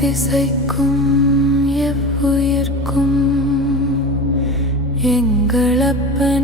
திசைக்கும் எவ்வுயிர்க்கும் எங்களப்பன்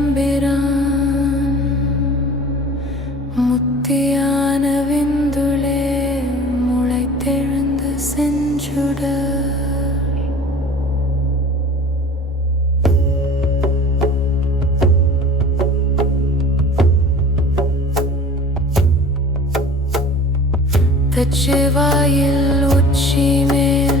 தச்சிவாயில் உச்சி மேல்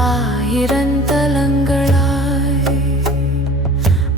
ஆயிரந்தலங்களாய்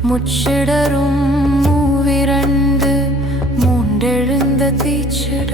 முச்சிடரும் மூவிரண்டு மூண்டெழுந்த தீச்சல்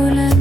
我哭了。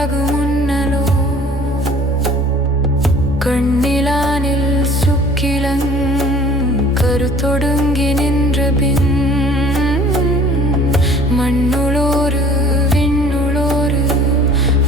ചിറകു മുന്നലോ കണ്ണിലാനിൽ സുക്കിലം കരുത്തൊടുങ്ങി നിன்ற പിൻ മണ്ണുളോര് വിണ്ണുളോര്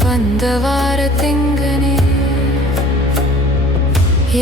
വന്തവാരത്തെങ്ങനെ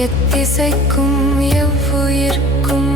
എത്തിസയ്ക്കും എവ്വുയിർക്കും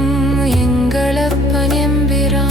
എങ്കളപ്പൻ എമ്പിരാൻ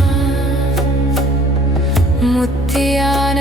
മുത്തിയാന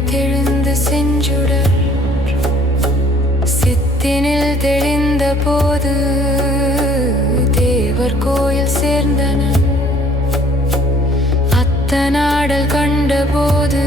விழித்தெழுந்து செஞ்சுடர் சித்தினில் தெளிந்த போது தேவர் கோயில் சேர்ந்தன அத்தனாடல் கண்டபோது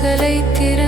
வாசலை திற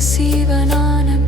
சிவனான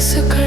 classical